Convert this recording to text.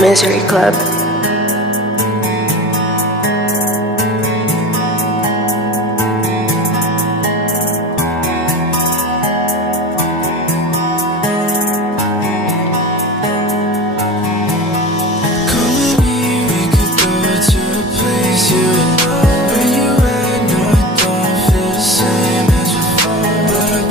Misery Club.